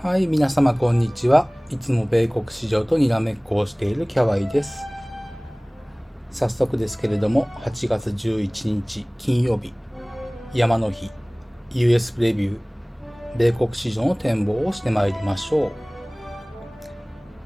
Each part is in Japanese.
はい、皆様こんにちは。いつも米国市場とにらめっこをしているキャワイです。早速ですけれども、8月11日金曜日、山の日、US プレビュー、米国市場の展望をしてまいりましょう。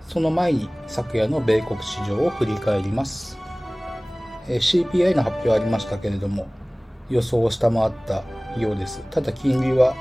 その前に昨夜の米国市場を振り返ります。CPI の発表ありましたけれども、予想を下回ったようです。ただ金利は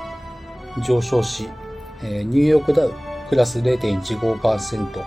上昇し、えニューヨークダウプラス0.15%、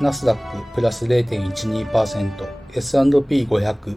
ナスダックプラス0.12%、S&P500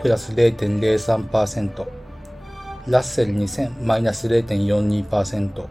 プラス0.03%、ラッセル2000マイナス0.42%、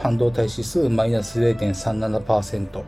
半導体指数マイナス0.37%、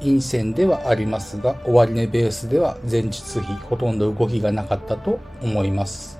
陰線ではありますが、終値ベースでは前日比ほとんど動きがなかったと思います。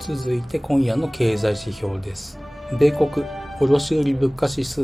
続いて今夜の経済指標です。米国卸売物価指数、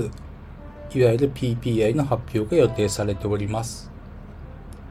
いわゆる PPI の発表が予定されております。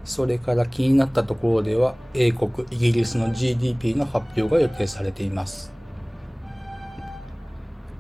それから気になったところでは、英国、イギリスの GDP の発表が予定されています。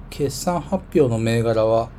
決算発表の銘柄は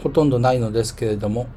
ほとんどないのですけれども、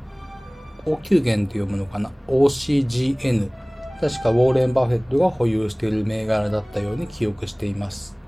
お給源と読むのかな ?OCGN。確かウォーレン・バフェットが保有している銘柄だったように記憶しています。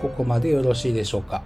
ここまでよろしいでしょうか。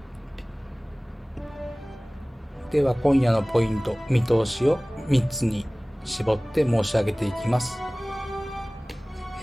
では今夜のポイント、見通しを3つに絞って申し上げていきます。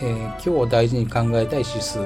えー、今日大事に考えたい指数、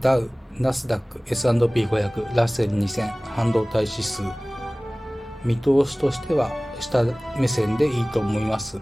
ダウ、ナスダック、S&P500、ラッセル2000、半導体指数、見通しとしては下目線でいいと思います。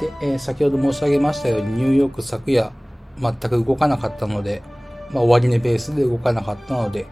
で、えー、先ほど申し上げましたようにニューヨーク昨夜全く動かなかったので、まあ、終値ベースで動かなかったので、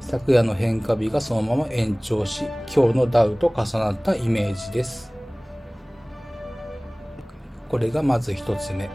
昨夜の変化日がそのまま延長し、今日のダウと重なったイメージです。これがまず一つ目。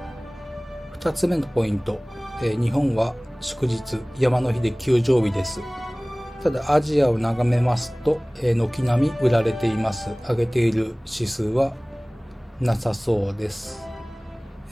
二つ目のポイント、えー、日本は祝日、山の日で休場日です。ただアジアを眺めますと、えー、軒並み売られています。上げている指数はなさそうです。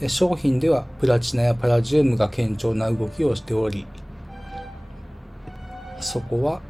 商品ではプラチナやパラジウムが堅調な動きをしており、そこは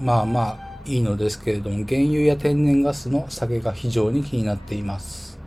まあまあいいのですけれども、原油や天然ガスの下げが非常に気になっています。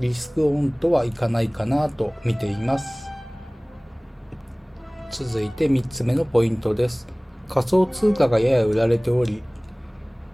リスクオンとはいかないかなと見ています。続いて3つ目のポイントです。仮想通貨がやや売られており、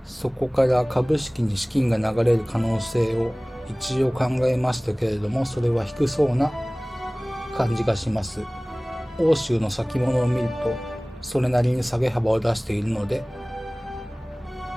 そこから株式に資金が流れる可能性を一応考えましたけれども、それは低そうな感じがします。欧州の先物を見ると、それなりに下げ幅を出しているので、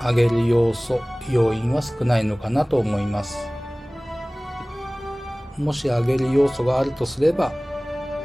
上げる要素、要因は少ないのかなと思います。もし上げる要素があるとすれば、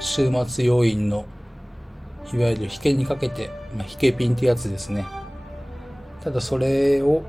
週末要因のいわゆる引けにかけて、まあ、引けピンってやつですね。ただそれを、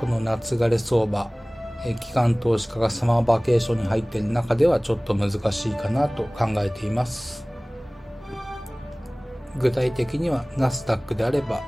この夏枯れ相場、え機関投資家がサマーバケーションに入っている中ではちょっと難しいかなと考えています。具体的にはナスダックであれば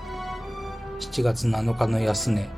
7月7日の安値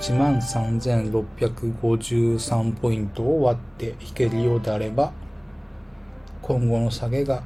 13,653ポイントを割って引けるようであれば今後の下げが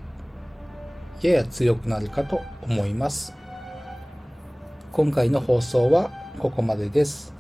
やや強くなるかと思います。今回の放送はここまでです。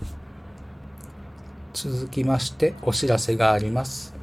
続きましてお知らせがあります。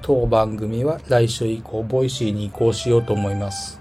当番組は来週以降、 Voicy に移行しようと思います。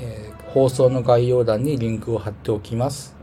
えー、放送の概要欄にリンクを貼っておきます。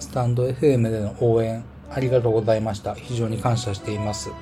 スタンド FM での応援ありがとうございました。非常に感謝しています。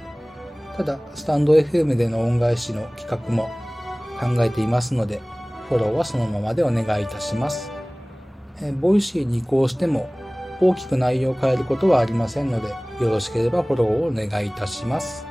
ただ、スタンド FM での恩返しの企画も考えていますので、フォローはそのままでお願いいたします。えボイシーに移行しても大きく内容を変えることはありませんので、よろしければフォローをお願いいたします。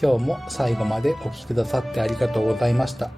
今日も最後までお聴きくださってありがとうございました。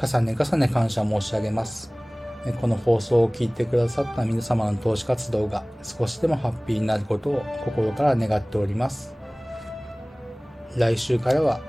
重ね重ね感謝申し上げます。この放送を聞いてくださった皆様の投資活動が少しでもハッピーになることを心から願っております。来週からは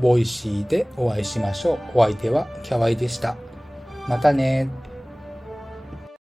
ボイシーでお会いしましょう。お相手はキャワイでした。またね